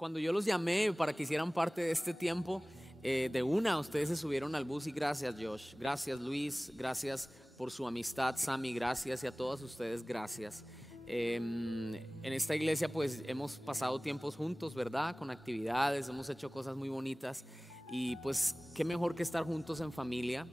cuando yo los llamé para que hicieran parte de este tiempo, eh, de una, ustedes se subieron al bus y gracias Josh, gracias Luis, gracias por su amistad, Sammy, gracias y a todos ustedes, gracias. Em, en esta iglesia pues hemos pasado tiempos juntos, ¿verdad? Con actividades, hemos hecho cosas muy bonitas y pues qué mejor que estar juntos en familia.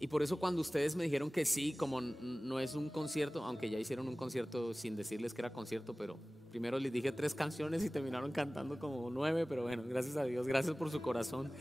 Y por eso cuando ustedes me dijeron que sí, como no es un concierto, aunque ya hicieron un concierto sin decirles que era concierto, pero primero les dije tres canciones y terminaron cantando como nueve, pero bueno, gracias a Dios, gracias por su corazón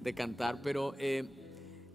de cantar. Pero eh,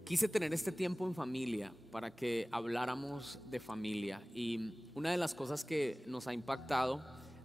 quise tener este tiempo en familia para que habláramos de familia. Y una de las cosas que nos ha impactado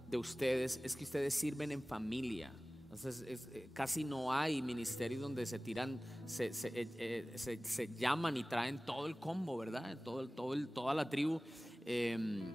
de ustedes es que ustedes sirven en familia. Entonces, eh, casi no hay ministerios donde se tiran, se, eh, eh, se, llaman y traen todo el combo, ¿verdad? Todo, todo el, toda la tribu. Em,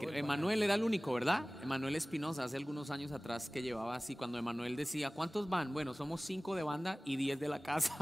Emanuel era el único, ¿verdad? Emanuel Espinosa, hace algunos años atrás que llevaba así, cuando Emanuel decía, ¿cuántos van? Bueno, somos cinco de banda y diez de la casa.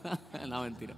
no, mentira.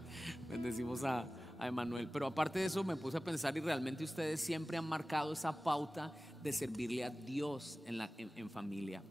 Bendecimos a, a Emanuel. Pero aparte de eso me puse a pensar y realmente ustedes siempre han marcado esa pauta de servirle a Dios en, la, en familia.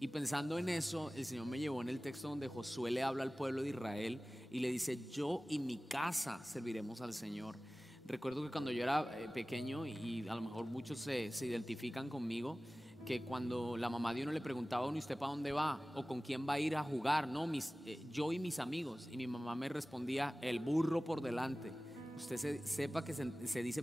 Y pensando en eso, el Señor me llevó en el texto donde Josué le habla al pueblo de Israel y le dice, yo y mi casa serviremos al Señor. Recuerdo que cuando yo era eh, pequeño, y a lo mejor muchos se, identifican conmigo, que cuando la mamá de uno le preguntaba a uno, ¿usted para dónde va? ¿O con quién va a ir a jugar? No, mis, eh, yo y mis amigos. Y mi mamá me respondía, el burro por delante. Usted sepa que se dice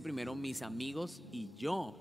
primero mis amigos y yo.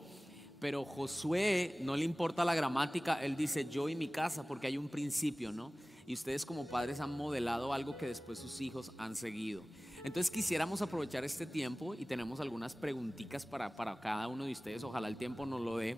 Pero Josué no le importa la gramática, él dice yo y mi casa, porque hay un principio, ¿no? Y ustedes como padres han modelado algo que después sus hijos han seguido. Entonces quisiéramos aprovechar este tiempo y tenemos algunas preguntitas para, para cada uno de ustedes. Ojalá el tiempo nos lo dé.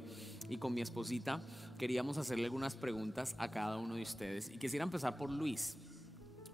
Y con mi esposita queríamos hacerle algunas preguntas a cada uno de ustedes. Y quisiera empezar por Luis.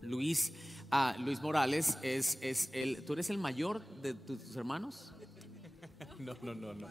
Luis, ah, Luis Morales es, es el. ¿Tú eres el mayor de tus hermanos? No, no, no, no.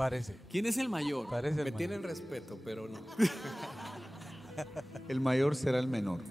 Parece. ¿Quién es el mayor? Parece Me tienen respeto, pero no. el mayor será el menor.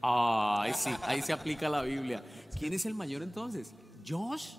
Ay, sí, ahí se aplica la Biblia. ¿Quién es el mayor entonces? ¿Josh?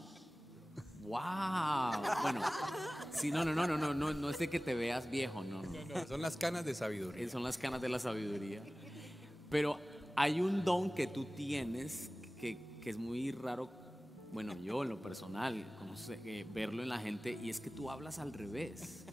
¡Wow! Bueno, sí, no, no, no, no, no, no, no es de que te veas viejo, no, no. son las canas de sabiduría. Son las canas de la sabiduría. Pero hay un don que tú tienes que, que es muy raro bueno, yo en lo personal, eh, verlo en la gente, y es que tú hablas al revés.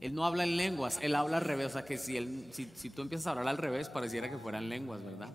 Él no habla en lenguas, él habla al revés. O sea que si, él, si, si tú empiezas a hablar al revés, pareciera que fueran lenguas, ¿verdad?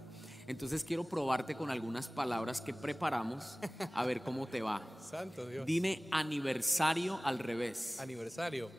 Entonces quiero probarte con algunas palabras que preparamos a ver cómo te va. Santo Dios. Dime aniversario al revés. Aniversario.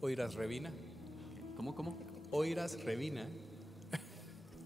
Oirás Revina. ¿Cómo, cómo? Oirás Revina.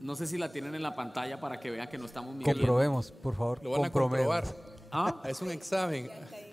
No sé si la tienen en la pantalla para que vean que no estamos midiendo. Comprobemos, por favor. Lo van a comprobar. ¿Ah? Es un examen.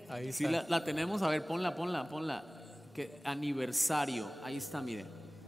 Ahí sí, la, tenemos. A ver, ponla, ponla, ponla. Que, aniversario. Ahí está, mire.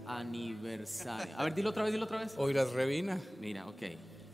Aniversario. A ver, dilo otra vez, dilo otra vez. Oiras Revina. Mira, ok.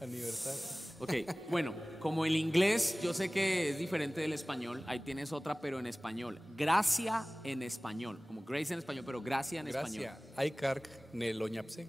Aniversario. Ok, bueno, como el inglés yo sé que es diferente del español, ahí tienes otra, pero en español. Gracia en español, como grace en español, pero gracia en español. Gracia. Aikark neloñapse.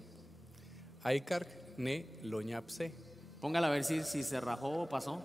Aikark ne loñapse. Póngala a ver si, si se rajó o pasó.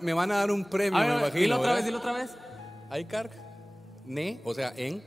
me van a dar un premio, me imagino. Dilo otra vez, dilo otra vez. Aikark, ne, o sea, en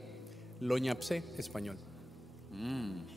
loñapse, español. Mm.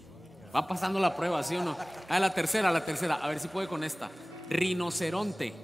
Va pasando la prueba, ¿sí o no? Ah, la tercera, la tercera. A ver si puede con esta. Rinoceronte.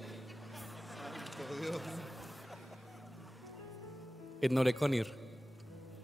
Etnoreconir.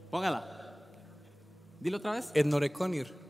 Póngala. Dilo otra vez. Etnoreconir.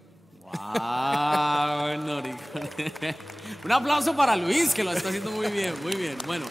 Un aplauso para Luis, que lo está haciendo muy bien, muy bien. Bueno,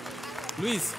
Luis,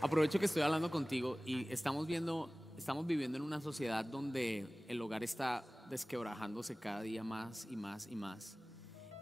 aprovecho que estoy hablando contigo y estamos viendo, estamos viviendo en una sociedad donde el hogar está desquebrajándose cada día más y más y más.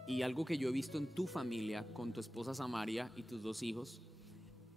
Y algo que yo he visto en tu familia, con tu esposa Samaria y tus dos hijos,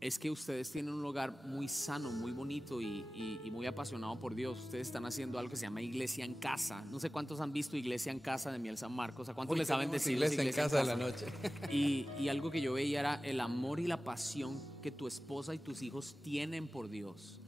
es que ustedes tienen un hogar muy sano, muy bonito y, muy apasionado por Dios. Ustedes están haciendo algo que se llama Iglesia en Casa. No sé cuántos han visto Iglesia en Casa de Miel San Marcos. ¿A cuántos les saben decir Iglesia, en Casa de la noche? Y, y algo que yo veía era el amor y la pasión que tu esposa y tus hijos tienen por Dios.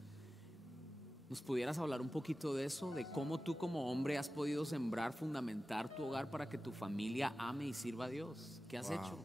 ¿Nos pudieras hablar un poquito de eso? De cómo tú como hombre has podido sembrar, fundamentar tu hogar para que tu familia ame y sirva a Dios. ¿Qué has hecho?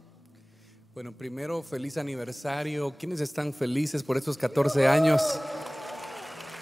Bueno, primero, feliz aniversario. ¿Quiénes están felices por estos 14 años?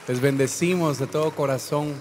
Les bendecimos de todo corazón.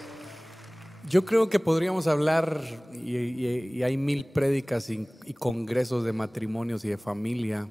Yo creo que podríamos hablar, y, hay mil prédicas y, congresos de matrimonios y de familia,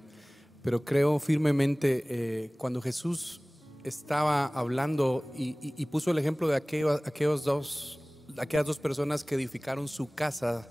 pero creo firmemente eh, cuando Jesús estaba hablando y, puso el ejemplo de aquellos dos, aquellas dos personas que edificaron su casa,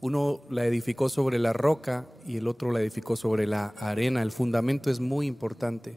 uno la edificó sobre la roca y el otro la edificó sobre la arena, el fundamento es muy importante.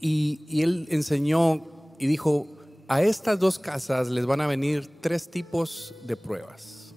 Y, él enseñó y dijo, a estas dos casas les van a venir tres tipos de pruebas.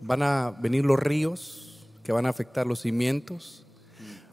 Van a venir los ríos que van a afectar los cimientos,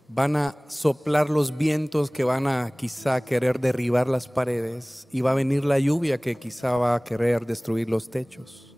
van a soplar los vientos que van a quizá querer derribar las paredes y va a venir la lluvia que quizá va a querer destruir los techos.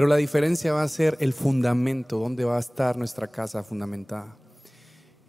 Pero la diferencia va a ser el fundamento, donde va a estar nuestra casa fundamentada.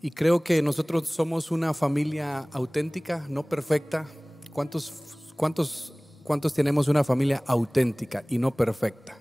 Y creo que nosotros somos una familia auténtica, no perfecta. ¿Cuántos, cuántos, cuántos tenemos una familia auténtica y no perfecta?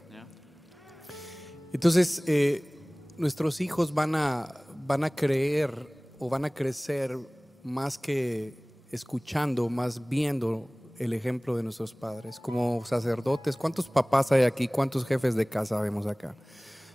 Entonces, eh, nuestros hijos van a, van a creer o van a crecer más que escuchando, más viendo el ejemplo de nuestros padres. Como sacerdotes, ¿cuántos papás hay aquí? ¿Cuántos jefes de casa vemos acá?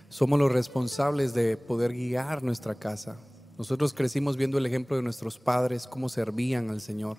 Somos los responsables de poder guiar nuestra casa. Nosotros crecimos viendo el ejemplo de nuestros padres, cómo servían al Señor.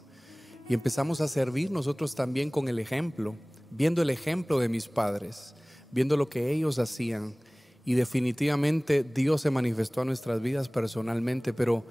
Y empezamos a servir nosotros también con el ejemplo, viendo el ejemplo de mis padres, viendo lo que ellos hacían. Y definitivamente Dios se manifestó a nuestras vidas personalmente, pero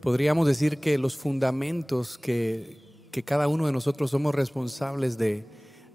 podríamos decir que los fundamentos que, que cada uno de nosotros somos responsables de,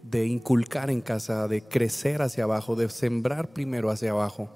de inculcar en casa, de crecer hacia abajo, de sembrar primero hacia abajo,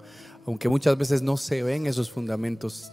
aunque muchas veces no se ven esos fundamentos.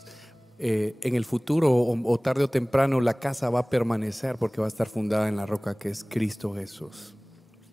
eh, en el futuro o, o tarde o temprano la casa va a permanecer porque va a estar fundada en la roca que es Cristo Jesús.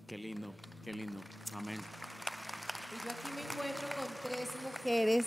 Qué lindo, qué lindo. Amén. Y yo aquí me encuentro con tres mujeres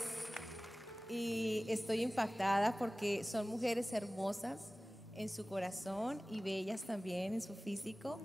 y estoy impactada porque son mujeres hermosas en su corazón y bellas también en su físico.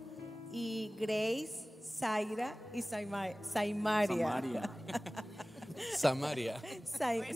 Y Grace, Zaira y Saima- Saimaria. Samaria. Samaria.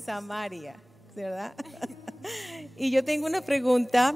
Samaria, ¿verdad? y yo tengo una pregunta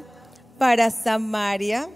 para Samaria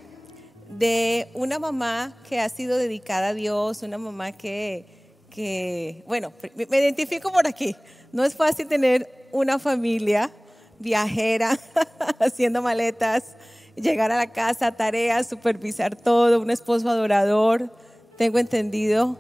de una mamá que ha sido dedicada a Dios, una mamá que, que bueno, me me identifico por aquí. No es fácil tener una familia viajera, haciendo maletas, llegar a la casa, tareas, supervisar todo, un esposo adorador. Tengo entendido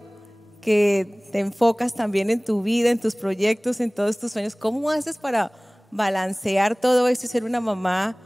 que te enfocas también en tu vida, en tus proyectos, en todos tus sueños. ¿Cómo haces para balancear todo esto y ser una mamá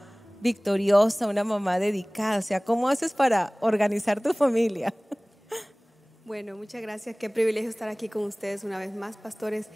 victoriosa, una mamá dedicada? O sea, ¿cómo haces para organizar tu familia? Bueno, muchas gracias. Qué privilegio estar aquí con ustedes una vez más, pastores.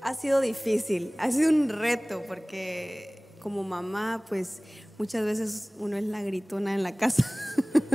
Ha sido difícil, ha sido un reto porque como mamá, pues muchas veces uno es la gritona en la casa.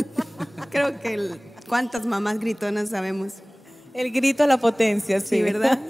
Creo que el- cuántas mamás gritonas sabemos. El grito a la potencia, sí, Sí, ¿verdad?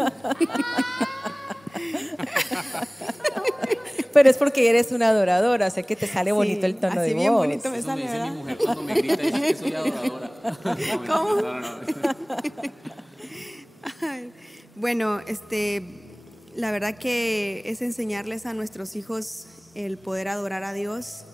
Pero es porque eres una adoradora, o sea que te sale Sí, bonito el tono así de bien voz. bonito me Eso sale, me dice mi ¿verdad? mujer cuando me grita, dice que soy adoradora. ¿Cómo? No, no, no. Ay, Bueno, este, la verdad que es enseñarles a nuestros hijos el poder adorar a Dios.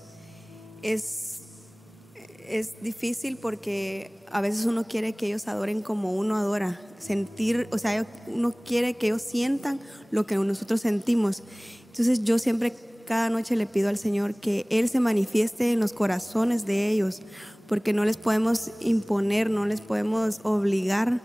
Es, es difícil porque a veces uno quiere que ellos adoren como uno adora, sentir, o sea, uno quiere que ellos sientan lo que nosotros sentimos. Entonces yo siempre cada noche le pido al Señor que Él se manifieste en los corazones de ellos, porque no les podemos imponer, no les podemos obligar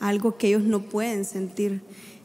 algo que ellos no pueden sentir.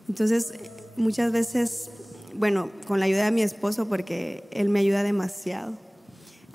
Entonces, muchas veces, bueno, con la ayuda de mi esposo, porque él me ayuda demasiado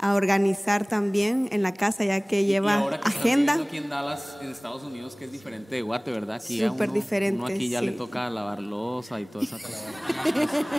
a organizar también en la casa, ya que Y lleva ahora que agenda. aquí en Dallas, en Estados Unidos, que es diferente de Guate, ¿verdad? Aquí Súper uno- diferente, Uno aquí ya sí. le toca lavar losa y toda esa cosa.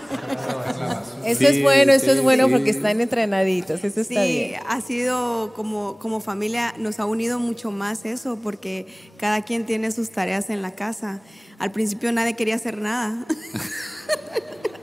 Eso es bueno, eso sí, es bueno sí. porque están entrenaditos, eso está Sí, bien. ha sido como, como familia, nos ha unido mucho más eso, porque cada quien tiene sus tareas en la casa. Al principio nadie quería hacer nada.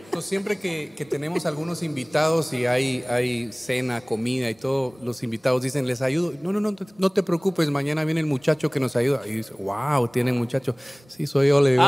Entonces, siempre que, que tenemos algunos invitados y hay, hay cena, comida y todo, los invitados dicen, les ayudo. No, no, no, no te preocupes, mañana viene el muchacho que nos ayuda. Y dice, wow, tienen muchacho. Sí, soy yo, le digo.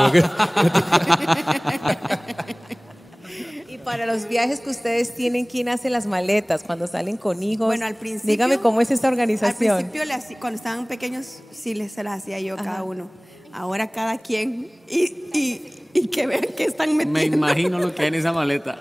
Y para los viajes que ustedes tienen, ¿quién hace las maletas cuando salen con hijos? Bueno, al principio- Dígame cómo es esta Al organización. principio, le hacía- cuando estaban pequeños, sí les se las hacía yo cada uno. Ahora cada quien. Y, y, y que vean que están Me metiendo. imagino lo que hay en esa maleta.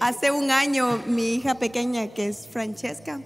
Hace un año, mi hija pequeña, que es Francesca,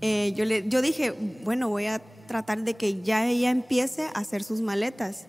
eh, yo, le, yo dije, bueno, voy a tratar de que ya ella empiece a hacer sus maletas.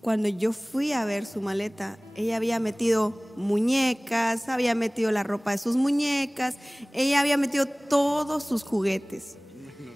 Cuando yo fui a ver su maleta, ella había metido muñecas, había metido la ropa de sus muñecas, ella había metido todos sus juguetes.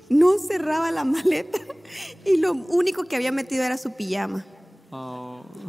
No cerraba la maleta y lo único que había metido era su pijama.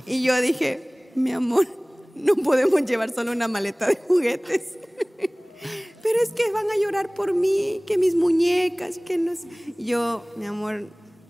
Y yo dije, mi amor, no podemos llevar solo una maleta de juguetes. Pero es que van a llorar por mí, que mis muñecas, que no sé. Yo, mi amor,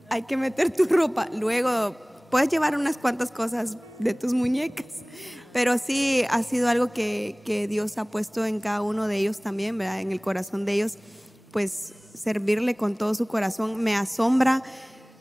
hay que meter tu ropa. Luego puedes llevar unas cuantas cosas de tus muñecas. Pero sí ha sido algo que, que Dios ha puesto en cada uno de ellos también, ¿verdad? En el corazón de ellos, pues servirle con todo su corazón. Me asombra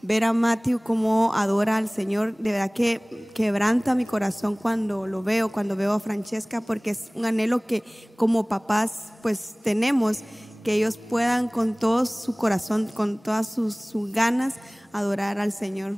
ver a Matthew cómo adora al Señor, de verdad que quebranta mi corazón cuando lo veo, cuando veo a Francesca, porque es un anhelo que como papás pues tenemos, que ellos puedan con todo su corazón, con todas sus, sus ganas, adorar al Señor.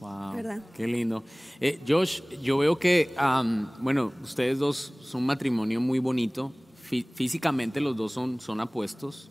Wow, ¿Verdad? qué lindo. Eh, Josh, yo veo que, am, bueno, ustedes dos son un matrimonio muy bonito. Fí- físicamente los dos son, son apuestos.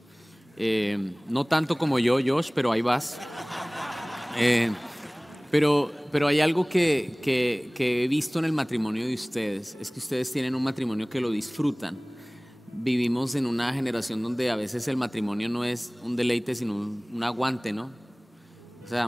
Eh, no tanto como yo, Josh, pero ahí vas. Eh, pero, pero hay algo que, que- he visto en el matrimonio de ustedes, es que ustedes tienen un matrimonio que lo disfrutan. Vivimos en una generación donde a veces el matrimonio no es un deleite, sino un, aguante, ¿no? O sea,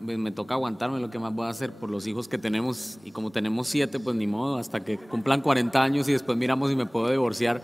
me toca aguantarme lo que más voy a hacer por los hijos que tenemos. Y como tenemos siete, pues ni modo, hasta que cumplan 40 años y después miramos si me puedo divorciar.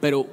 Pero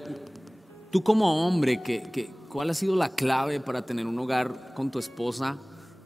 tú como hombre, ¿qué, qué- cuál ha sido la clave para tener un hogar con tu esposa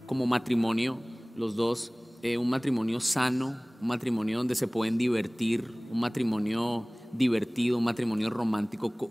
como matrimonio, los dos? eh, un matrimonio sano, un matrimonio donde se pueden divertir, un matrimonio divertido, un matrimonio romántico. Cu-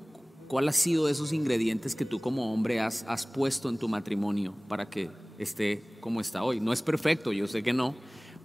¿Cuál ha sido esos ingredientes que tú como hombre has, has puesto en tu matrimonio para que esté como está hoy? No es perfecto, yo sé que no,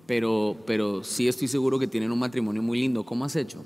pero, pero sí estoy seguro que tienen un matrimonio muy lindo. ¿Cómo has hecho?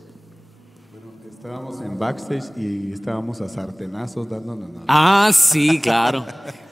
Estábamos en backstage y estábamos a sartenazos dándonos. No, Ah, sí, claro.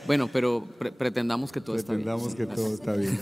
Bueno, pero pre- pretendamos que todo pretendamos está bien. que todo está bien.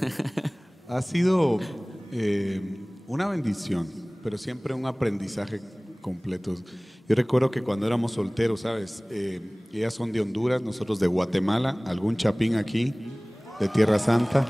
Ha sido eh, una bendición, pero siempre un aprendizaje completo. Yo recuerdo que cuando éramos solteros, ¿sabes? Eh, ellas son de Honduras, nosotros de Guatemala, algún chapín aquí, de Tierra Santa.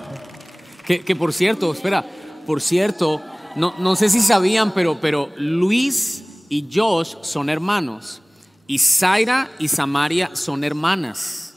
Que, que por cierto, espera, por cierto, no, no sé si sabían, pero, pero Luis y Josh son hermanos. Y Zaira y Samaria son hermanas.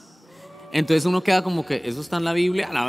Entonces uno queda como que, ¿eso está en la Biblia?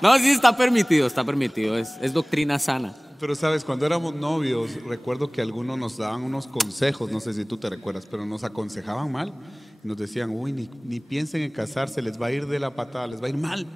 No, sí está permitido, está permitido, es, doctrina sana. Pero sabes, cuando éramos novios, recuerdo que algunos nos daban unos consejos, no sé si tú te recuerdas, pero nos aconsejaban mal. Nos decían, uy, ni piensen en casarse, les va a ir de la patada, les va a ir mal.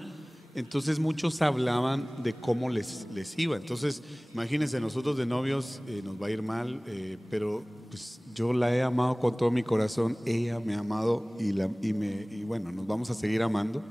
Entonces muchos hablaban de cómo les, les iba. Entonces, imagínense, nosotros de novios eh, nos va a ir mal, eh, pero pues, yo la he amado con todo mi corazón, ella me ha amado y, la, y, me, y bueno, nos vamos a seguir amando.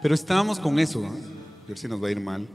Pero estábamos con eso, ¿no? a ver si nos va a ir mal.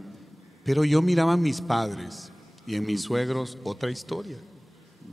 Pero yo miraba a mis padres y en mis suegros otra historia.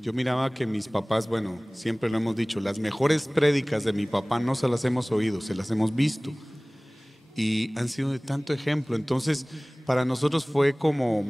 Yo miraba que mis papás, bueno, siempre lo hemos dicho, las mejores prédicas de mi papá no se las hemos oído, se las hemos visto. Y han sido de tanto ejemplo. Entonces, para nosotros fue como,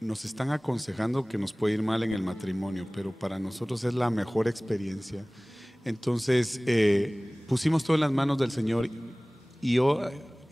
nos están aconsejando que nos puede ir mal en el matrimonio, pero para nosotros es la mejor experiencia. Entonces, eh, pusimos todo en las manos del Señor y yo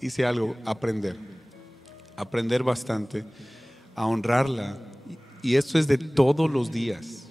hice algo, aprender aprender bastante, a honrarla. Y esto es de todos los días,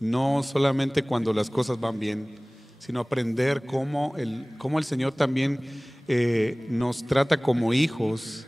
no solamente cuando las cosas van bien, sino aprender cómo el, cómo el Señor también eh, nos trata como hijos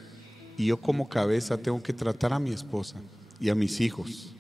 y yo como cabeza tengo que tratar a mi esposa y a mis hijos.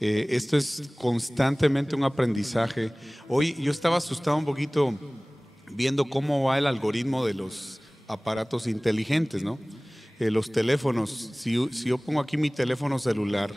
Eh, esto es constantemente un aprendizaje. Hoy yo estaba asustado un poquito viendo cómo va el algoritmo de los aparatos inteligentes, ¿no? Eh, los teléfonos, si, si yo pongo aquí mi teléfono celular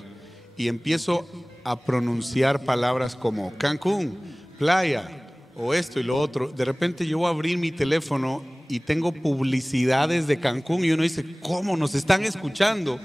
y empiezo a pronunciar palabras como Cancún, playa o esto y lo otro, de repente yo voy a abrir mi teléfono y tengo publicidades de Cancún y uno dice, ¿cómo nos están escuchando?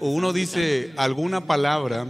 O uno dice alguna palabra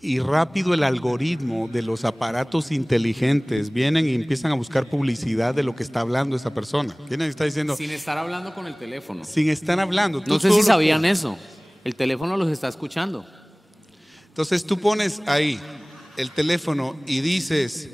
y rápido el algoritmo de los aparatos inteligentes vienen y empiezan a buscar publicidad de lo que está hablando esa persona. ¿Quién está diciendo? Sin estar hablando con el teléfono. Sin estar hablando. No sé si sabían eso. El teléfono los está escuchando. Entonces tú pones ahí el teléfono y dices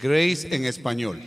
Grace en español.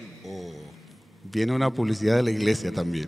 Viene una publicidad de la iglesia también.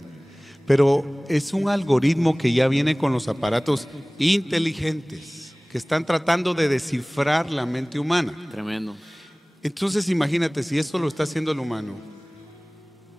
Pero es un algoritmo que ya viene con los aparatos inteligentes que están tratando de descifrar la mente humana. Tremendo. Entonces imagínate, si esto lo está haciendo el humano,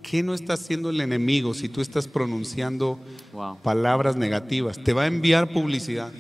¿qué no está haciendo el enemigo si tú estás pronunciando Wow. palabras negativas? Te va a enviar publicidad,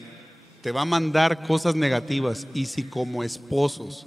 te va a mandar cosas negativas y si como esposos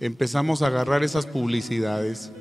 empezamos a agarrar esas publicidades,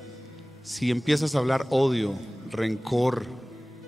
si empiezas a hablar odio, rencor,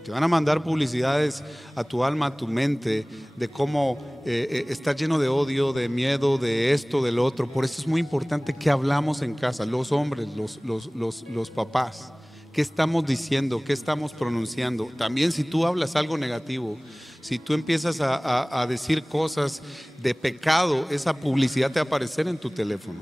te van a mandar publicidades a tu alma, a tu mente, de cómo eh, eh, estás lleno de odio, de miedo, de esto, del otro. Por eso es muy importante que hablamos en casa, los hombres, los, papás. ¿Qué estamos diciendo? ¿Qué estamos pronunciando? También si tú hablas algo negativo, si tú empiezas a, a- a decir cosas de pecado, esa publicidad te va a aparecer en tu teléfono.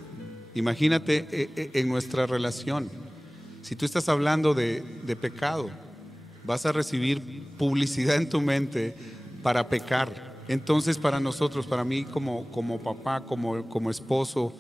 Imagínate eh, eh, en nuestra relación. Si tú estás hablando de, de pecado, vas a recibir publicidad en tu mente para pecar. Entonces para nosotros, para mí como, como papá, como, como esposo,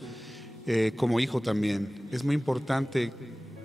eh, como hijo también, es muy importante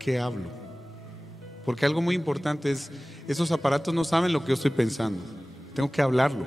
qué hablo. Porque algo muy importante es, esos aparatos no saben lo que yo estoy pensando. Tengo que hablarlo.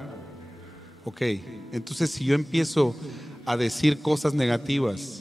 Ok, entonces si yo empiezo a decir cosas negativas,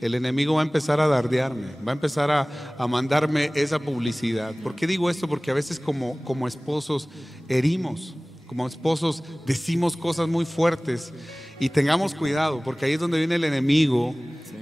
el enemigo va a empezar a dardearme, va a empezar a, a mandarme esa publicidad. ¿Por qué digo esto? Porque a veces como, como esposos herimos, como esposos decimos cosas muy fuertes y tengamos cuidado, porque ahí es donde viene el enemigo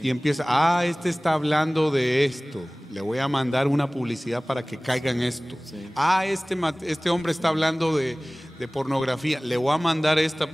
y empieza, ah, este está hablando de esto, le voy a mandar una publicidad para que caiga en esto. Ah, este, este hombre está hablando de, de pornografía, le voy a mandar esta,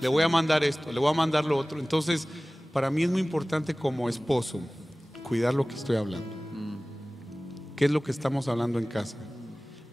le voy a mandar esto, le voy a mandar lo otro. Entonces, para mí es muy importante como esposo cuidar lo que estoy hablando. ¿Qué es lo que estamos hablando en casa?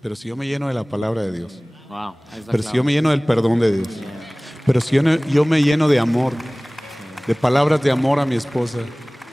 Pero si yo me lleno de la palabra de Dios, Wow. pero si yo me lleno del perdón de Dios, pero si yo, yo me lleno de amor, de palabras de amor a mi esposa,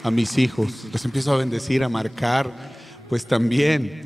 a mis hijos, los empiezo a bendecir, a marcar, pues también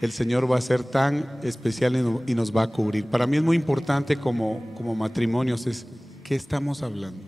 el Señor va a ser tan especial y nos va a cubrir. Para mí es muy importante como, como matrimonios es qué estamos hablando,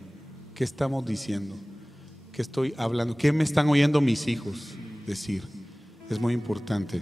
qué estamos diciendo, qué estoy hablando, qué me están oyendo mis hijos decir. Es muy importante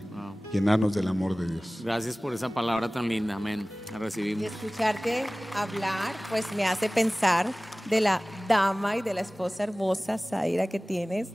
llenarnos del amor de Dios. Gracias por esa palabra tan linda. Amén. La Y recibimos. escucharte hablar, pues me hace pensar de la dama y de la esposa hermosa, Zaira, que tienes.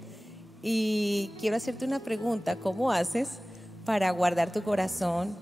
Y quiero hacerte una pregunta. ¿Cómo haces para guardar tu corazón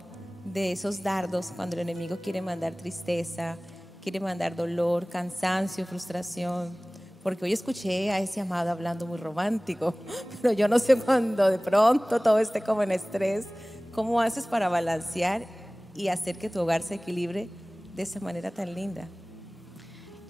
de esos dardos cuando el enemigo quiere mandar tristeza, quiere mandar dolor, cansancio, frustración? Porque hoy escuché a ese amado hablando muy romántico, pero yo no sé cuándo de pronto todo esté como en estrés. ¿Cómo haces para balancear y hacer que tu hogar se equilibre de esa manera tan linda?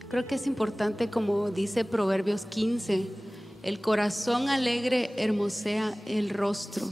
Creo que es importante, como dice Proverbios 15, el corazón alegre hermosea el rostro.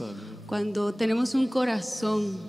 Cuando tenemos un corazón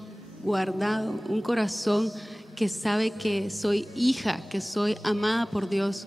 guardado, un corazón que sabe que soy hija, que soy amada por Dios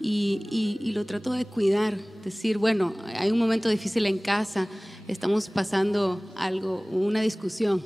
y, y- y lo trato de cuidar, decir, bueno, hay un momento difícil en casa, estamos pasando algo, una discusión,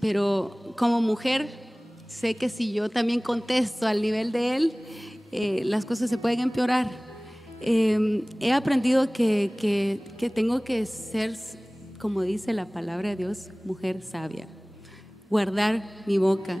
pero como mujer sé que si yo también contesto al nivel de él, eh, las cosas se pueden empeorar. Eh, he aprendido que, que- que tengo que ser, como dice la palabra de Dios, mujer sabia. Guardar mi boca,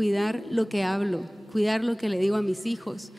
cuidar lo que hablo, cuidar lo que le digo a mis hijos.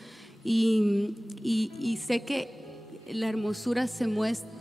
Y, y- sé que la hermosura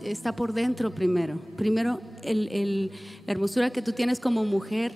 está por dentro primero. Primero, el- el- la hermosura que tú tienes como mujer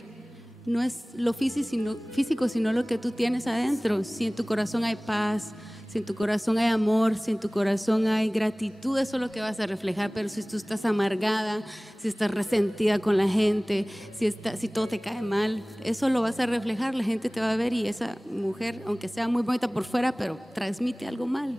no es lo físico sino, físico, sino lo que tú tienes adentro. Si en tu corazón hay paz, si en tu corazón hay amor, si en tu corazón hay gratitud, eso es lo que vas a reflejar. Pero si tú estás amargada, si estás resentida con la gente, si, está, si todo te cae mal, eso lo vas a reflejar. La gente te va a ver y esa mujer, aunque sea muy bonita por fuera, pero transmite algo mal.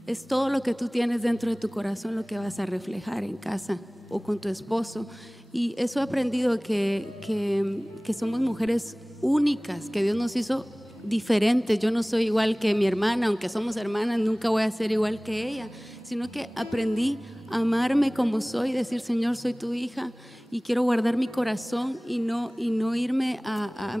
Es todo lo que tú tienes dentro de tu corazón lo que vas a reflejar en casa o con tu esposo. Y eso he aprendido que, que, que somos mujeres únicas, que Dios nos hizo diferentes. Yo no soy igual que mi hermana, aunque somos hermanas, nunca voy a ser igual que ella, sino que aprendí a amarme como soy, decir, Señor, soy tu hija y quiero guardar mi corazón y no, y no irme a,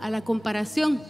a la comparación,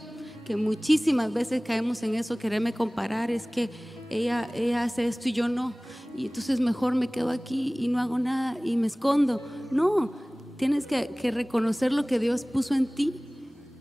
que muchísimas veces caemos en eso, quererme comparar, es que ella, ella hace esto y yo no, y entonces mejor me quedo aquí y no hago nada y me escondo. No, tienes que, que reconocer lo que Dios puso en ti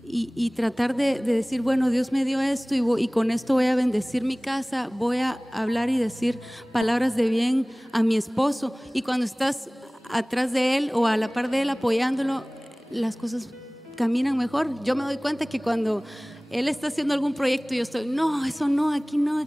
y, tratar de, de, decir, bueno, Dios me dio esto y, voy, y, con esto voy a bendecir mi casa, voy a hablar y decir palabras de bien a mi esposo. Y cuando estás atrás de él o a la par de él apoyándolo, las cosas caminan mejor. Yo me doy cuenta que cuando él está haciendo algún proyecto, yo estoy, no, eso no, aquí no.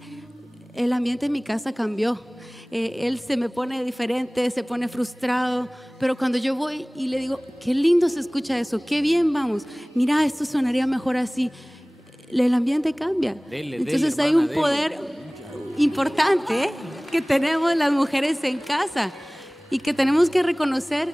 El ambiente en mi casa cambió. Eh, él se me pone diferente, se pone frustrado, pero cuando yo voy y le digo, qué lindo se escucha eso, qué bien vamos, mira, esto sonaría mejor así, el ambiente cambia. Dele, Entonces dele, hay hermana, un dele. poder importante ¿eh? que tenemos las mujeres en casa y que tenemos que reconocer,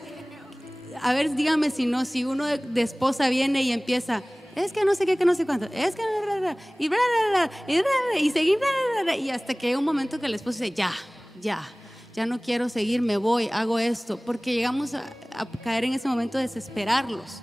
a ver, dígame si no, si uno de, de esposa viene y empieza, es que no sé qué, que no sé cuánto, es que y bla, bla, bla, y, bla, bla, y seguir, bla, bla, y hasta que hay un momento que el esposo dice, ya, ya, ya no quiero seguir, me voy, hago esto, porque llegamos a, a caer en ese momento de desesperarlos,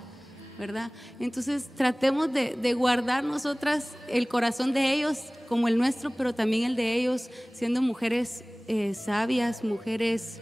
¿verdad? Entonces tratemos de, de, guardar nosotras el corazón de ellos como el nuestro, pero también el de ellos, siendo mujeres eh, sabias, mujeres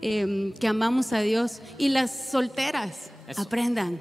eh, que amamos a Dios. Y las solteras, Eso. aprendan,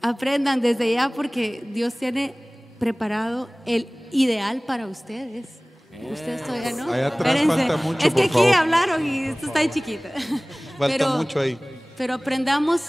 aprendan desde ya porque Dios tiene preparado el ideal para ustedes. Ustedes todavía no. Allá atrás Espérense. falta mucho, es que por aquí favor. hablaron y esto está en chiquita. Falta mucho ahí. Pero aprendamos,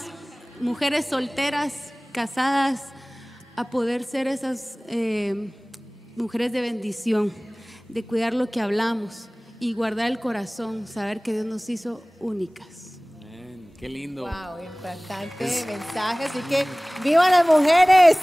mujeres solteras, casadas, a poder ser esas eh, mujeres de bendición, de cuidar lo que hablamos y guardar el corazón, saber que Dios nos hizo únicas. Qué lindo. Wow, impactante mensaje. Así que, ¡viva las mujeres!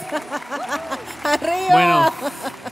¡Arriba! Bueno,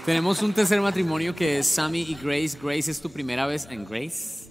tenemos un tercer matrimonio que es Sammy y Grace. Grace es tu primera vez en Grace.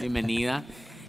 Bienvenida.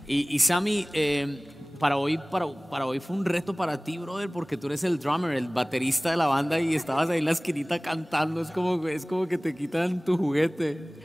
Y, y Sammy, eh, para, hoy, para, para hoy fue un reto para ti, brother, porque tú eres el drummer, el baterista de la banda y estabas ahí en la esquinita cantando. Es como, es como que te quitan tu juguete.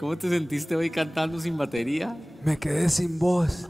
¿Cómo te sentiste hoy cantando sin batería? Me quedé sin voz.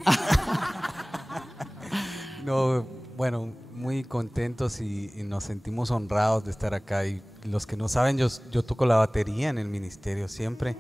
no, bueno, muy contentos y, y, nos sentimos honrados de estar acá. Y los que no saben, yo, yo toco la batería en el ministerio siempre.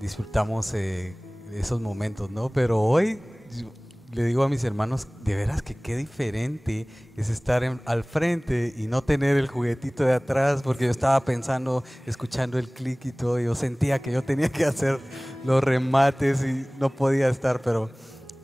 Disfrutamos eh, esos momentos, ¿no? Pero hoy yo le digo a mis hermanos, de veras que qué diferente es estar en, al frente y no tener el juguetito de atrás, porque yo estaba pensando, escuchando el clic y todo, yo sentía que yo tenía que hacer los remates y no podía estar, pero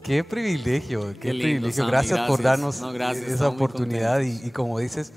qué privilegio, qué, Qué lindo, privilegio. Gracias, por darnos No, gracias, esa oportunidad y, como dices,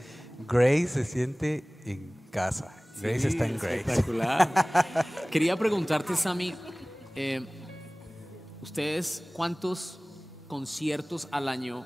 Grace se siente en casa. Grace Sí, está en Grace. Espectacular. Quería preguntarte, Sammy, eh, ¿ustedes cuántos conciertos al año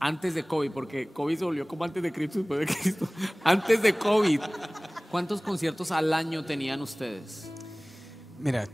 antes de COVID? Porque COVID se volvió como antes de Cristo, después de Cristo. Antes de COVID, ¿cuántos conciertos al año tenían ustedes? Mira,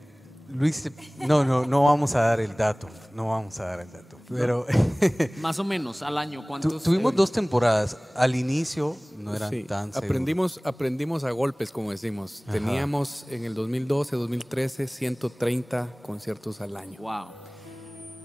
Luis, no, no, no vamos a dar el dato, no vamos a dar el dato, pero Más o menos al año, ¿cuántos? tuvimos dos temporadas. Al inicio no eran Sí, tan seguros. aprendimos, aprendimos a golpes, como decimos. Ajá. Teníamos en el 2012, 2013, 130 conciertos al año. Wow.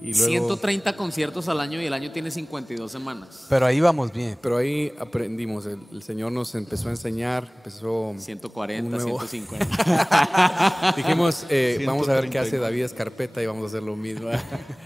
Y luego, 130 conciertos al año y el año tiene 52 semanas. Pero ahí vamos bien. Pero ahí aprendimos, el, el Señor nos empezó a enseñar, empezó... 140, un nuevo- 150. Dijimos, eh, vamos a ver qué hace 139. David Escarpeta y vamos a hacer lo mismo.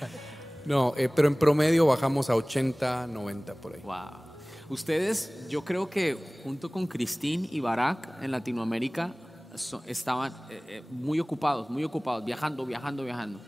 no, eh, pero en promedio bajamos a 80, 90 por ahí. Wow. Ustedes, yo creo que junto con Cristín y Barak en Latinoamérica so- estaban eh, eh, muy ocupados, muy ocupados, viajando, viajando, viajando.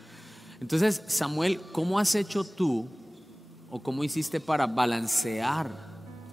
Entonces, Samuel, ¿cómo has hecho tú o cómo hiciste para balancear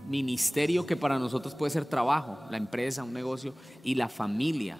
ministerio que para nosotros puede ser trabajo, la empresa, un negocio y la familia?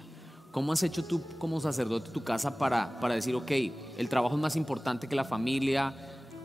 ¿Cómo has hecho tú como sacerdote tu casa para, para decir, ok, el trabajo es más importante que la familia?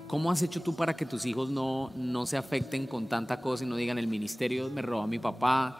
¿Cómo has hecho tú para que tus hijos no, no se afecten con tanta cosa y no digan, el ministerio me robó a mi papá?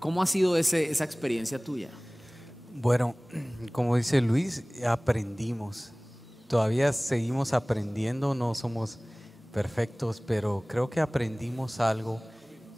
¿Cómo ha sido ese, esa experiencia tuya? Bueno, como dice Luis, aprendimos. Todavía seguimos aprendiendo, no somos perfectos, pero creo que aprendimos algo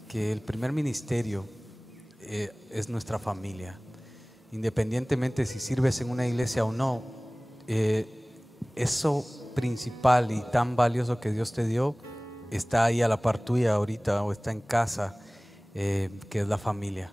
que el primer ministerio eh, es nuestra familia. Independientemente si sirves en una iglesia o no, eh, eso principal y tan valioso que Dios te dio está ahí a la par tuya ahorita o está en casa, eh, que es la familia.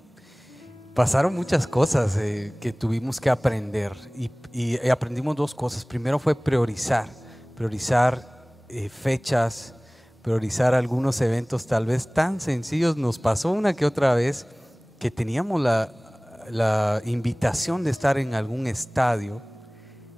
Pasaron muchas cosas eh, que tuvimos que aprender y, aprendimos dos cosas. Primero fue priorizar, priorizar eh, fechas, priorizar algunos eventos tal vez tan sencillos. Nos pasó una que otra vez que teníamos la, la invitación de estar en algún estadio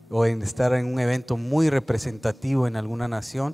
o en estar en un evento muy representativo en alguna nación,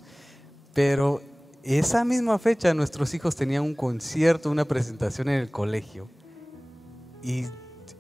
pero esa misma fecha nuestros hijos tenían un concierto, una presentación en el colegio. Y,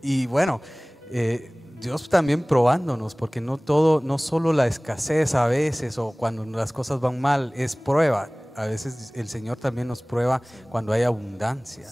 y bueno, eh, Dios también probándonos, porque no todo, no solo la escasez a veces o cuando las cosas van mal es prueba. A veces el Señor también nos prueba cuando hay abundancia.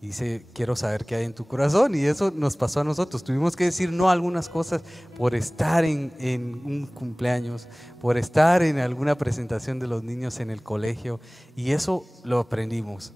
Dice, quiero saber qué hay en tu corazón. Y eso nos pasó a nosotros. Tuvimos que decir no a algunas cosas por estar en, en, un cumpleaños, por estar en alguna presentación de los niños en el colegio. Y eso lo aprendimos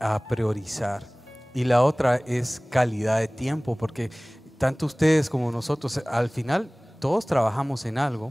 a priorizar. Y la otra es calidad de tiempo, porque tanto ustedes como nosotros, al final todos trabajamos en algo.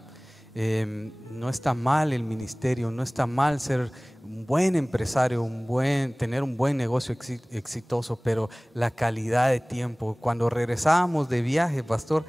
Eh, no está mal el ministerio, no está mal ser un buen empresario, un buen, tener un buen negocio exitoso, pero la calidad de tiempo. Cuando regresábamos de viaje, pastor,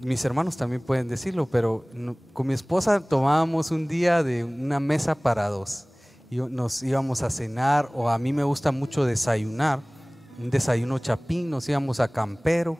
mis hermanos también pueden decirlo, pero con mi esposa tomábamos un día de una mesa para dos nos íbamos a cenar o a mí me gusta mucho desayunar, un desayuno chapín, nos íbamos a Campero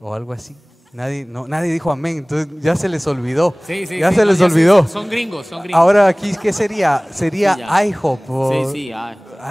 o algo así. Nadie, no, nadie dijo amén, entonces ya se les olvidó. Sí, sí, ya sí, se no, les ya olvidó. Son gringos, son gringos. Ahora aquí, ¿qué sería? Sería. IHOP. Sí, sí,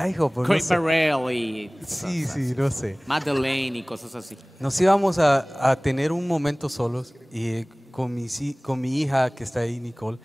IHOP, no sé. Y Sí, sí, no sé. Madeleine y cosas así. Nos íbamos a, a tener un momento solos y con mi, con mi hija que está ahí, Nicole,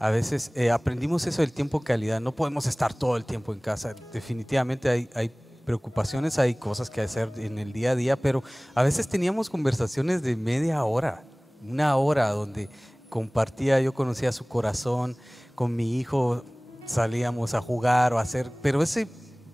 a veces eh, aprendimos eso del tiempo calidad. No podemos estar todo el tiempo en casa. Definitivamente hay, preocupaciones, hay cosas que hacer en el día a día, pero a veces teníamos conversaciones de media hora, una hora donde compartía, yo conocía su corazón, con mi hijo salíamos a jugar o hacer, pero ese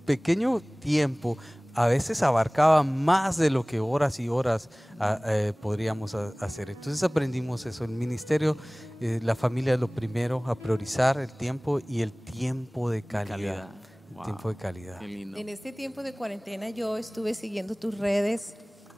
pequeño tiempo a veces abarcaba más de lo que horas y horas ah, eh, podríamos hacer. Entonces aprendimos eso. El ministerio, eh, la familia es lo primero, a priorizar el tiempo y el tiempo de calidad. Calidad. El Wow. tiempo de calidad. Qué lindo. En este tiempo de cuarentena yo estuve siguiendo tus redes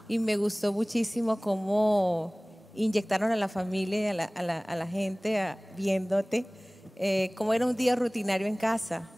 y me gustó muchísimo cómo inyectaron a la familia, y a la, a la- a la gente a- viéndote, eh, cómo era un día rutinario en casa.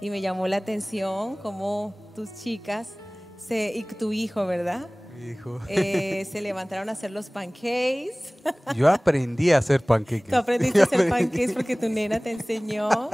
Y me llamó la atención cómo tus chicas se, y tu hijo, ¿verdad? Hijo. Eh, se levantaron a hacer los pancakes. Yo aprendí a hacer panqueques. Tú aprendiste a hacer pancakes porque tu nena te enseñó.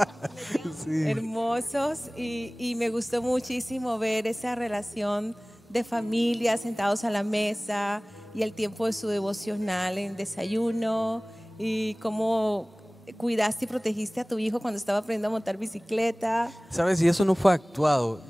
Sí. Hermosos. Y, y me gustó muchísimo ver esa relación de familia sentados a la mesa y el tiempo de su devocional en desayuno y cómo cuidaste y protegiste a tu hijo cuando estaba aprendiendo a montar bicicleta. ¿Sabes? Y eso no fue actuado.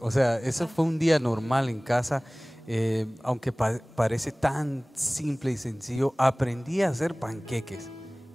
o sea, eso fue un día normal en casa. eh, aunque pa- parece tan simple y sencillo, aprendí a hacer panqueques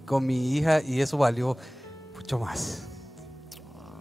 con mi hija y eso valió mucho más.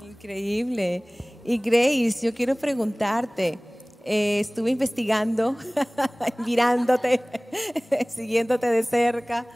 Increíble. Y Grace, yo quiero preguntarte, eh, estuve investigando, mirándote, siguiéndote de cerca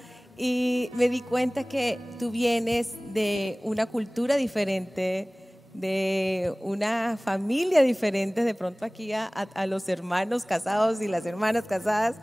y me di cuenta que tú vienes de una cultura diferente, de una familia diferente, de pronto aquí a, los hermanos casados y las hermanas casadas,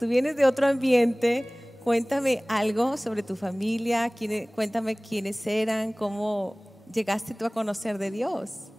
tú vienes de otro ambiente. Cuéntame algo sobre tu familia, quién- cuéntame quiénes eran, cómo llegaste tú a conocer de Dios.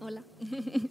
Hola.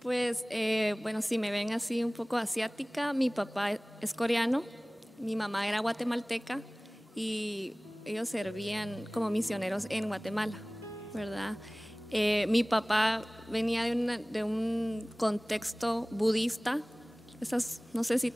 Pues eh, bueno, si me ven así un poco asiática, mi papá es coreano, mi mamá era guatemalteca y ellos servían como misioneros en Guatemala, ¿verdad? Eh, mi papá venía de, una- de un contexto budista. Esas, no sé si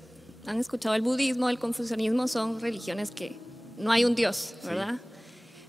han escuchado el budismo, el confucianismo, son religiones que no hay un Dios, ¿verdad?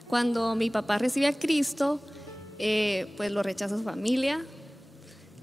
Cuando mi papá recibe a Cristo, eh, pues lo rechaza su familia,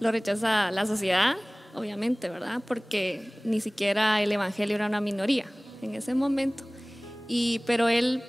lo rechaza la sociedad, obviamente, ¿verdad? Porque ni siquiera el Evangelio era una minoría en ese momento. Y, pero él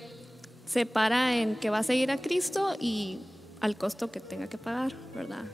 se para en que va a seguir a Cristo y al costo que tenga que pagar, ¿verdad?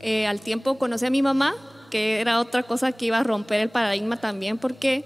Eh, al tiempo conocí a mi mamá, que era otra cosa que iba a romper el paradigma también, porque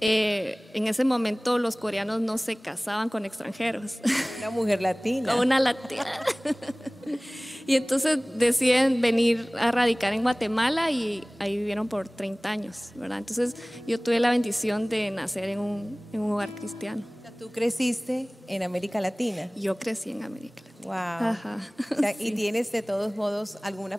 eh, en ese momento los coreanos no se casaban con extranjeros. Una mujer latina. Una latina. y entonces deciden venir a radicar en Guatemala y ahí vivieron por 30 años, ¿verdad? Entonces yo tuve la bendición de nacer en un, en un hogar cristiano. ¿Tú creciste en América Latina? Yo crecí en América Latina. Wow. Ajá. ¿Y tienes de todos modos alguna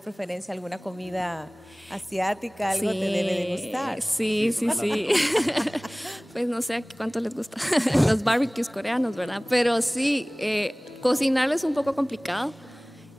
preferencia, alguna comida asiática, algo te debe de gustar? Sí, sí, sí. pues no sé cuánto les gusta los barbecues coreanos, ¿verdad? Pero sí, eh, cocinarlo es un poco complicado.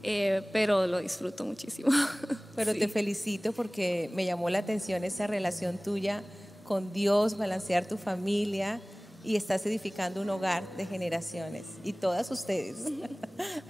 Eh, pero lo disfruto muchísimo. Pero te felicito porque me llamó la atención esa relación tuya con Dios, balancear tu familia, y estás edificando un hogar de generaciones y todas ustedes.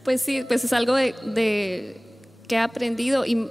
Pues sí, pues es algo de, que he aprendido y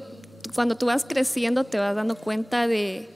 cuando tú vas creciendo te vas dando cuenta de,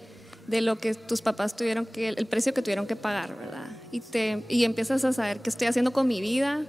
lo que tus papás tuvieron que, el precio que tuvieron que pagar, ¿verdad? Y, te, y empiezas a saber qué estoy haciendo con mi vida,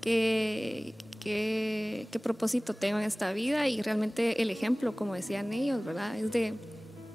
qué, qué, qué propósito tengo en esta vida y realmente el ejemplo, como decían ellos, ¿verdad? Es de,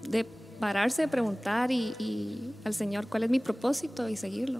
de pararse, preguntar y, al Señor cuál es mi propósito y seguirlo.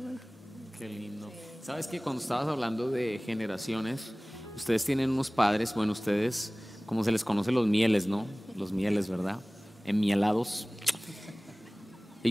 Qué lindo. Sabes que cuando estabas hablando de generaciones, ustedes tienen unos padres, bueno, ustedes, como se les conoce los mieles, ¿no? Los mieles, ¿verdad? Enmielados.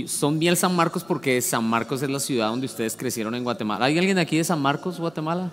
Son miel San Marcos porque San Marcos es la ciudad donde ustedes crecieron en Guatemala. ¿Hay alguien aquí de San Marcos, Guatemala?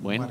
Bueno,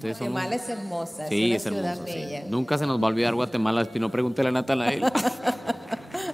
Guatemala es hermosa, sí, es, una ciudad bella. Nunca se nos va a olvidar Guatemala, no pregúntele a Natanael.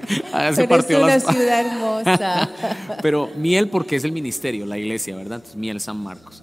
ah, Pero es una ciudad hermosa. Pero miel porque es el ministerio, la iglesia, ¿verdad? miel San Marcos.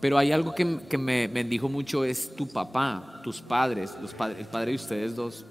Pero hay algo que, que me bendijo mucho, es tu papá, tus padres, los padres, el padre de ustedes dos.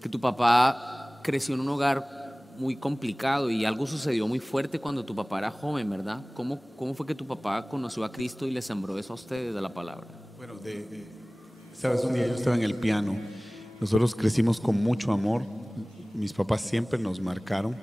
Que tu papá creció en un hogar muy complicado y algo sucedió muy fuerte cuando tu papá era joven, ¿verdad? ¿Cómo, cómo fue que tu papá conoció a Cristo y le sembró eso a ustedes de la palabra? Bueno, sabes, un día yo estaba en el piano, nosotros crecimos con mucho amor, mis papás siempre nos marcaron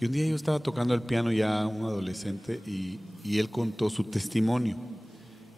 y un día yo estaba tocando el piano ya un adolescente y, y él contó su testimonio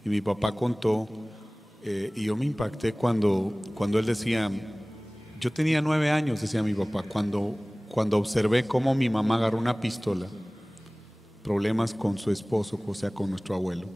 y mi papá contó eh, y yo me impacté cuando, cuando él decía, yo tenía nueve años, decía mi papá, cuando cuando observé cómo mi mamá agarró una pistola, problemas con su esposo, o sea, con nuestro abuelo,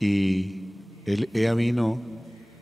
y él, ella vino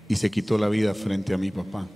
y se quitó la vida frente a mi papá.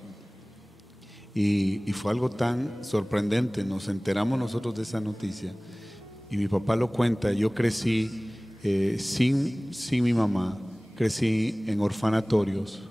Y, fue algo tan sorprendente, nos enteramos nosotros de esa noticia, y mi papá lo cuenta, yo crecí eh, sin, sin mi mamá, crecí en orfanatorios,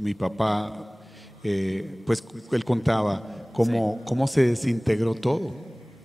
mi papá, eh, pues él contaba, cómo, se desintegró todo,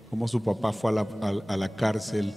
cómo su papá fue a la, cárcel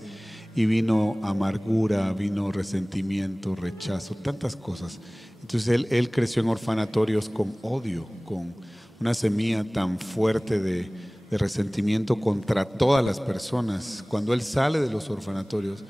y vino amargura, vino resentimiento, rechazo, tantas cosas. Entonces él, él creció en orfanatorios con odio, con una semilla tan fuerte de, de resentimiento contra todas las personas. Cuando él sale de los orfanatorios,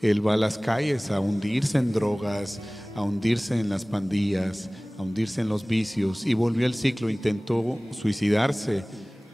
él va a las calles a hundirse en drogas, a hundirse en las pandillas, a hundirse en los vicios y volvió al ciclo, intentó suicidarse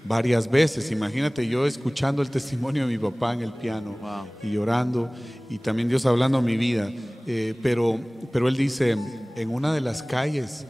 varias veces. Imagínate yo escuchando el testimonio de mi papá en el piano y llorando y también Dios hablando a mi vida. Eh, pero, pero él dice, en una de las calles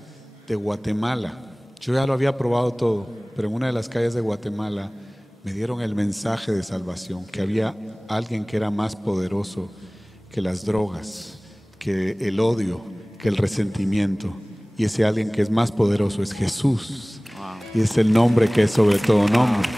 de Guatemala, yo ya lo había probado todo, pero en una de las calles de Guatemala me dieron el mensaje de salvación, que había alguien que era más poderoso que las drogas, que el odio, que el resentimiento y ese alguien que es más poderoso es Jesús. Y es el nombre que es sobre todo nombre.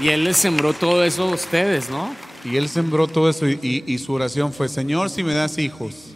Y Él les sembró todo eso a ustedes, ¿no? Y Él sembró todo eso y, su oración fue, Señor, si me das hijos,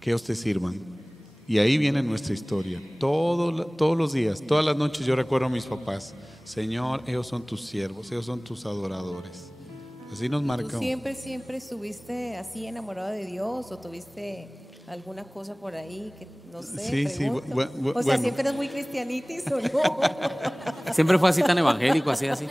que ellos te sirvan. Y ahí viene nuestra historia. Todo, todos los días, todas las noches yo recuerdo a mis papás, Señor, ellos son tus siervos, ellos son tus adoradores. Así nos marcó. siempre, siempre estuviste así enamorado de Dios o tuviste alguna cosa por ahí que no sé. Sí, sí, o sea, siempre eres muy cristianitis o no. Siempre fue así tan evangélico, así, así.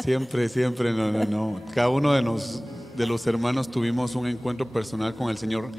Siempre, siempre, no, no, no. Cada uno de, los, de los hermanos tuvimos un encuentro personal con el Señor.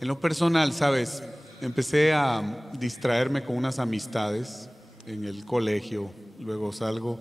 En lo personal, sabes, empecé a distraerme con unas amistades en el colegio, luego salgo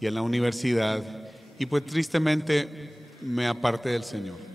y en la universidad, y pues tristemente me aparté del Señor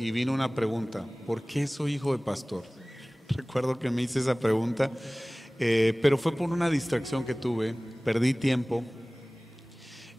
y vino una pregunta, ¿por qué soy hijo de pastor? Recuerdo que me hice esa pregunta, eh, pero fue por una distracción que tuve, perdí tiempo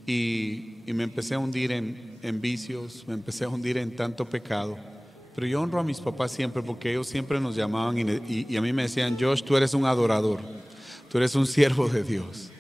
y, me empecé a hundir en, vicios, me empecé a hundir en tanto pecado. Pero yo honro a mis papás siempre porque ellos siempre nos llamaban y a mí me decían, Josh, tú eres un adorador, tú eres un siervo de Dios.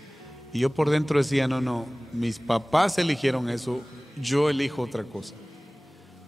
Y yo por dentro decía, no, no, mis papás eligieron eso, yo elijo otra cosa.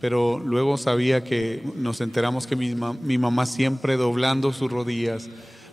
Pero luego sabía que nos enteramos que mi, mi mamá siempre doblando sus rodillas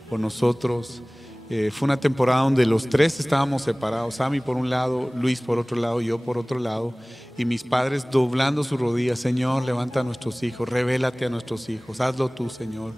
por nosotros. Eh, fue una temporada donde los tres estábamos separados, Sammy por un lado, Luis por otro lado, yo por otro lado, y mis padres doblando sus rodillas, Señor, levanta a nuestros hijos, revélate a nuestros hijos, hazlo tú, Señor.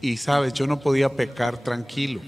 Y sabes, yo no podía pecar tranquilo.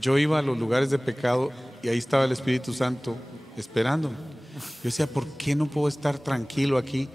Yo iba a los lugares de pecado y ahí estaba el Espíritu Santo esperándome. Yo decía, ¿por qué no puedo estar tranquilo aquí?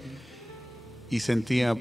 Y sentía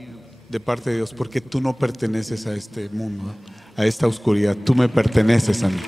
de parte de Dios, porque tú no perteneces a este mundo, a esta oscuridad, tú me perteneces a mí.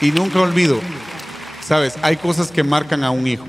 Y nunca olvido, sabes, hay cosas que marcan a un hijo.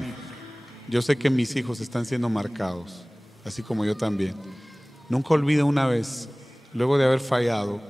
Yo sé que mis hijos están siendo marcados, así como yo también. Nunca olvido una vez, luego de haber fallado,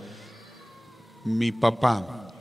mi papá,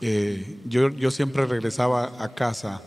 eh, yo, yo siempre regresaba a casa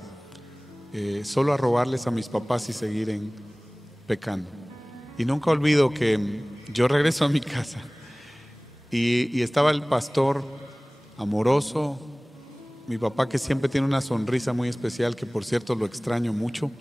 eh, solo a robarles a mis papás y seguir en, pecando. Y nunca olvido que mm, yo regreso a mi casa y, estaba el pastor amoroso, mi papá que siempre tiene una sonrisa muy especial, que por cierto lo extraño mucho.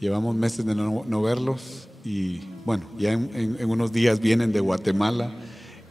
Llevamos meses de no, verlos y bueno, ya en, en- en unos días vienen de Guatemala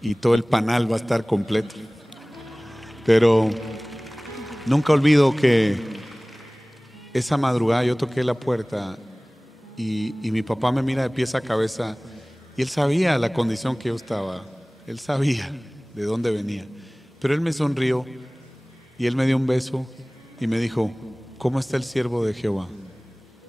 y todo el panal va a estar completo. Pero nunca olvido que esa madrugada yo toqué la puerta y, y mi papá me mira de pies a cabeza y él sabía la condición que yo estaba, él sabía de dónde venía, pero él me sonrió y él me dio un beso y me dijo, ¿cómo está el siervo de Jehová?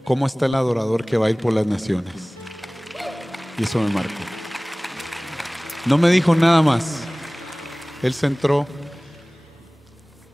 ¿Cómo está el adorador que va a ir por las naciones? Y eso me marcó. No me dijo nada más. Él se entró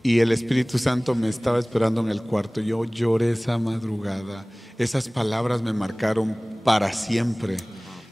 y el Espíritu Santo me estaba esperando en el cuarto. Yo lloré esa madrugada. Esas palabras me marcaron para siempre.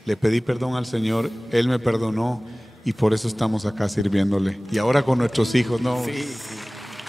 Le pedí perdón al Señor, Él me perdonó y por eso estamos acá sirviéndole. Y ahora con nuestros hijos, ¿no? Sí, sí.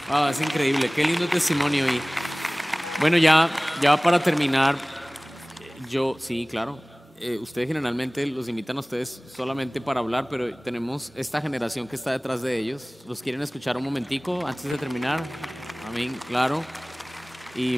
Ah, es increíble, qué lindo testimonio. Y bueno, ya, ya para terminar, yo, sí, claro. Eh, ustedes generalmente los invitan a ustedes solamente para hablar, pero tenemos esta generación que está detrás de ellos. ¿Los quieren escuchar un momentico antes de terminar? Amén, claro. Y,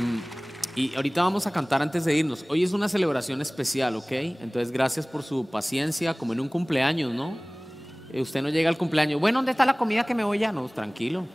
y ahorita vamos a cantar antes de irnos. Hoy es una celebración especial, ¿ok? Entonces, gracias por su paciencia, como en un cumpleaños, ¿no? Eh, usted no llega al cumpleaños. Bueno, ¿dónde está la comida que me voy ya? No, tranquilo.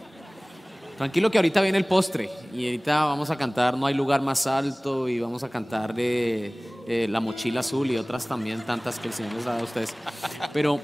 Tranquilo que ahorita viene el postre y ahorita vamos a cantar No hay lugar más alto y vamos a cantar de eh, La mochila azul y otras también tantas que el Señor les ha dado a ustedes. Pero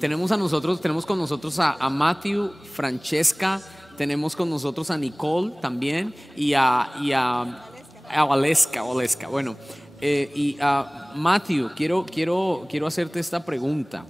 tenemos a nosotros, tenemos con nosotros a, Matthew, Francesca, tenemos con nosotros a Nicole también y a, y a, a Valeska, Valeska. Bueno, eh, y a Matthew, quiero, quiero, quiero hacerte esta pregunta.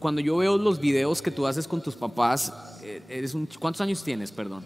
Cuando yo veo los videos que tú haces con tus papás, eres un, ¿cuántos años tienes, perdón?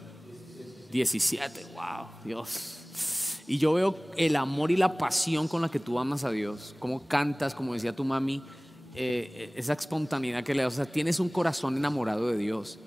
17, wow, Dios. Y yo veo el amor y la pasión con la que tú amas a Dios, cómo cantas, como decía tu mami, eh, esa espontaneidad que le das, o sea, tienes un corazón enamorado de Dios.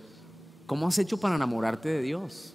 ¿Cómo has hecho para enamorarte de Dios?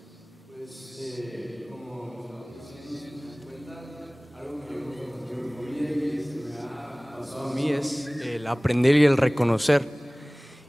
a mí es el aprender y el reconocer.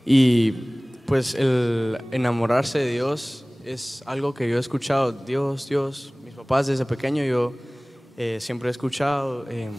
Y pues el enamorarse de Dios es algo que yo he escuchado. Dios, Dios, mis papás desde pequeño yo eh, siempre he escuchado. eh,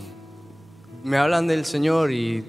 me hablan del Señor y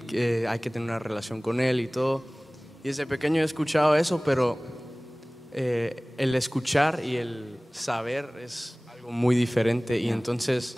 hay que tener una relación con Él y todo. Y desde pequeño he escuchado eso, pero eh, el escuchar y el saber es algo muy diferente. Y entonces,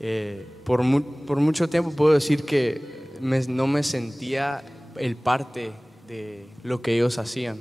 eh, por, por mucho tiempo puedo decir que no me sentía el parte de lo que ellos hacían.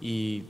Y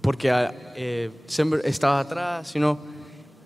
porque ah, eh, siempre estaba atrás, you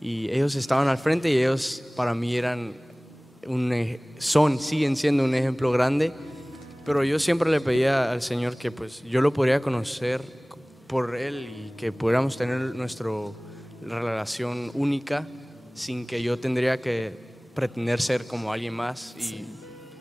y ellos estaban al frente y ellos para mí eran un, ej- son, siguen siendo un ejemplo grande. Pero yo siempre le pedía al Señor que pues yo lo podría conocer por Él y que pudiéramos tener nuestra relación única sin que yo tendría que pretender ser como alguien más y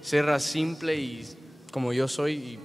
ser simple y como yo soy y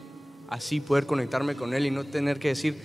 así poder conectarme con Él y no tener que decir,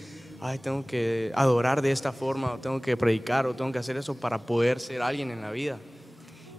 ay, tengo que adorar de esta forma, o tengo que predicar, o tengo que hacer eso para poder ser alguien en la vida.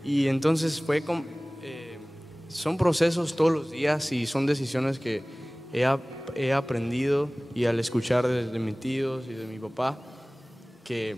Y entonces fue como, eh, son procesos todos los días y son decisiones que he, he aprendido y al escuchar de, mis tíos y de mi papá, que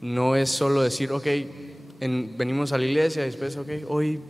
no es solo decir, ok, venimos a la iglesia y después, ok, hoy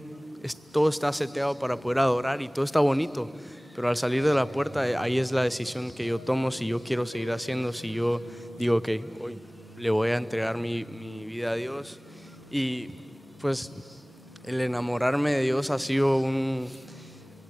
todo está seteado para poder adorar y todo está bonito, pero al salir de la puerta eh, ahí es la decisión que yo tomo si yo quiero seguir haciendo, si yo digo, ok, hoy le voy a entregar mi, mi vida a Dios y pues el enamorarme de Dios ha sido un,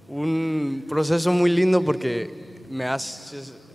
un proceso muy lindo porque me,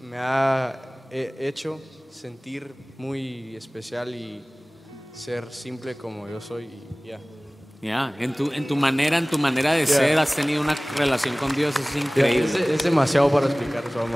me ha hecho sentir muy especial y ser simple como yo soy y ya. Ya, en, tu, en tu manera, en tu manera de ser, has tenido una relación con Dios, es increíble. es, demasiado para explicar eso.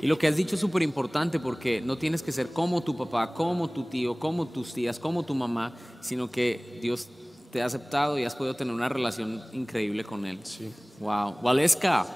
Y lo que has dicho es súper importante porque no tienes que ser como tu papá, como tu tío, como tus tías, como tu mamá, sino que Dios te ha aceptado y has podido tener una relación increíble con Él. Sí. Wow. Waleska.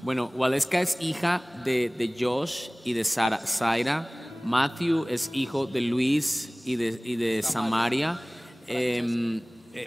Bueno, Waleska es hija de, de Josh y de Sara, Zaira. Matthew es hijo de Luis y de, y de Samaria. Em, eh,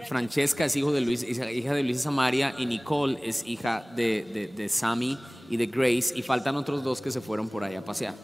Francesca es hijo de Luis, hija de Luis y Samaria. Y Nicole es hija de, de, Sammy y de Grace. Y faltan otros dos que se fueron por ahí a pasear.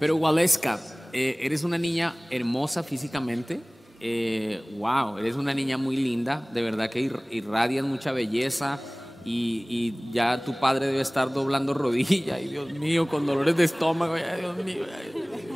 Pero Waleska, eh, eres una niña hermosa físicamente eh, wow, eres una niña muy linda, de verdad que irradias mucha belleza y, ya tu padre debe estar doblando rodilla y Dios mío, con dolores de estómago, Dios mío,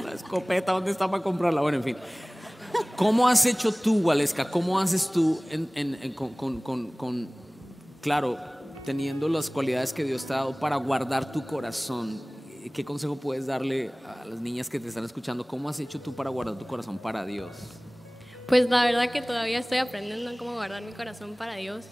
la escopeta, ¿dónde está para comprarla? Bueno, en fin. ¿Cómo has hecho tú, Waleska? ¿Cómo haces tú con, claro, teniendo las cualidades que Dios te ha dado para guardar tu corazón? ¿Qué consejo puedes darle a las niñas que te están escuchando? ¿Cómo has hecho tú para guardar tu corazón para Dios? Pues la verdad que todavía estoy aprendiendo cómo guardar mi corazón para Dios,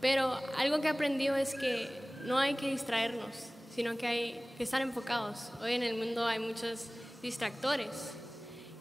pero algo que he aprendido es que no hay que distraernos, sino que hay que estar enfocados. Hoy en el mundo hay muchos distractores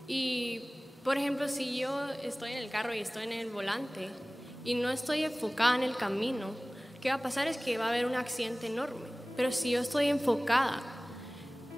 y, por ejemplo, si yo estoy en el carro y estoy en el volante y no estoy enfocada en el camino, ¿qué va a pasar? Es que va a haber un accidente enorme. Pero si yo estoy enfocada,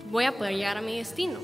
voy a poder llegar a mi destino.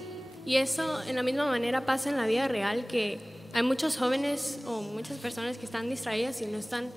Y eso en la misma manera pasa en la vida real que hay muchos jóvenes o muchas personas que están distraídas y no están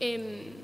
em,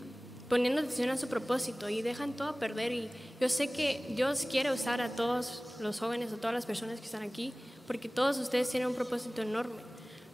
poniendo atención a su propósito y dejan todo a perder. Y yo sé que Dios quiere usar a todos los jóvenes, a todas las personas que están aquí, porque todos ustedes tienen un propósito enorme.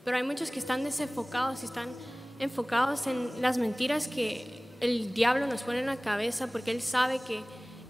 Pero hay muchos que están desenfocados y están enfocados en las mentiras que el diablo nos pone en la cabeza porque él sabe que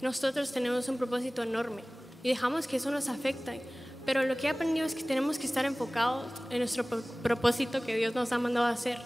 nosotros tenemos un propósito enorme y dejamos que eso nos afecte. Pero lo que he aprendido es que tenemos que estar enfocados en nuestro propósito que Dios nos ha mandado a hacer.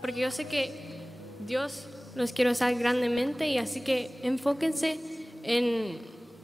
Porque yo sé que Dios los quiere usar grandemente y así que enfóquense en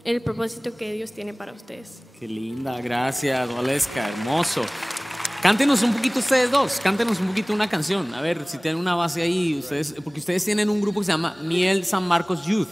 el propósito que Dios tiene para ustedes. Qué linda, gracias, Valesca, hermoso. Cántenos un poquito ustedes dos, cántenos un poquito una canción. A ver si tienen una base ahí, ustedes, porque ustedes tienen un grupo que se llama Miel San Marcos Youth,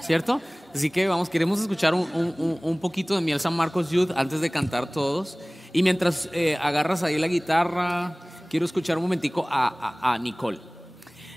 ¿cierto? Así que vamos, queremos escuchar un, poquito de Miel San Marcos Youth antes de cantar todos. Y mientras eh, agarras ahí la guitarra, quiero escuchar un momentico a, Nicole.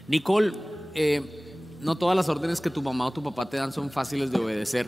Nicole, eh, no todas las órdenes que tu mamá o tu papá te dan son fáciles de obedecer.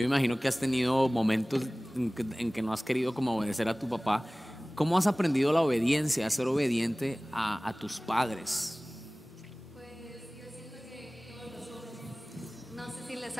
Yo imagino que has tenido momentos en que, no has querido como obedecer a tu papá. ¿Cómo has aprendido la obediencia, a ser obediente a tus padres?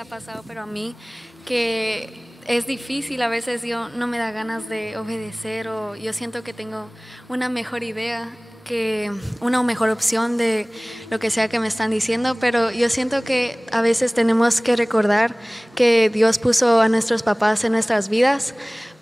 ha pasado, pero a mí que es difícil, a veces yo no me da ganas de obedecer o yo siento que tengo una mejor idea que una mejor opción de lo que sea que me están diciendo, pero yo siento que a veces tenemos que recordar que Dios puso a nuestros papás en nuestras vidas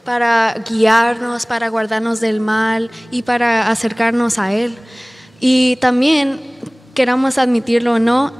para guiarnos, para guardarnos del mal y para acercarnos a Él. Y también, queramos admitirlo o no,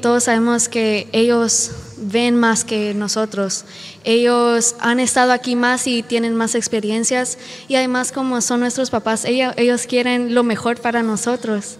todos sabemos que ellos ven más que nosotros. Ellos han estado aquí más y tienen más experiencias y además como son nuestros papás, ellos, quieren lo mejor para nosotros.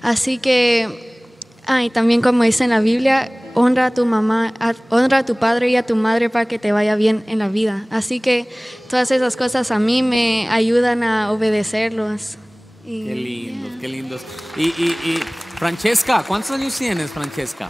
Así que, ah, y también como dice en la Biblia, honra a tu mamá, honra a tu padre y a tu madre para que te vaya bien en la vida. Así que todas esas cosas a mí me ayudan a obedecerlos. qué lindos, qué lindos. Y, y, y Francesca, ¿cuántos años tienes, Francesca?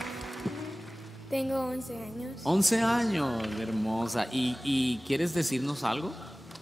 Tengo 11 años. 11 años, hermosa. ¿Y, y quieres decirnos algo?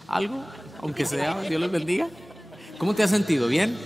¿Algo? Aunque sea, Dios los bendiga. ¿Cómo te has sentido? ¿Bien?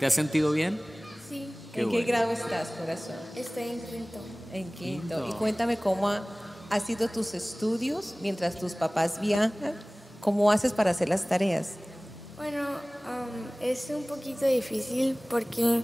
¿Te has sentido bien? Sí. ¿En qué grado estás, corazón? Estoy en quinto. En quinto. Quinto. Y cuéntame cómo ha, ha sido tus estudios mientras tus papás viajan. ¿Cómo haces para hacer las tareas? Bueno, um, es un poquito difícil porque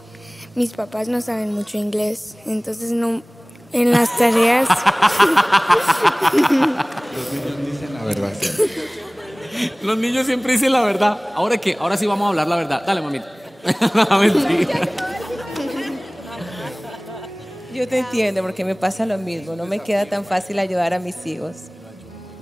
mis papás no saben mucho inglés, entonces no en las tareas Los niños dicen la verdad. Los niños siempre dicen la verdad. ¿Ahora qué? Ahora sí vamos a hablar la verdad. Dale, mamita. No, mentira. Yo te entiendo porque me pasa lo mismo. No me queda tan fácil ayudar a mis hijos.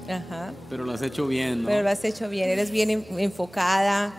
Ajá. Pero lo has hecho bien, ¿no? Pero lo has hecho bien. Eres bien en- enfocada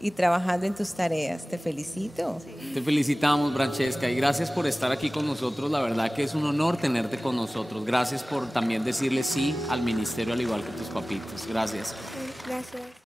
y trabajando en tus tareas. Te felicito. Te felicitamos, Francesca, y gracias por estar aquí con nosotros. La verdad que es un honor tenerte con nosotros. Gracias por también decirle sí al ministerio al igual que tus papitos. Gracias. Gracias.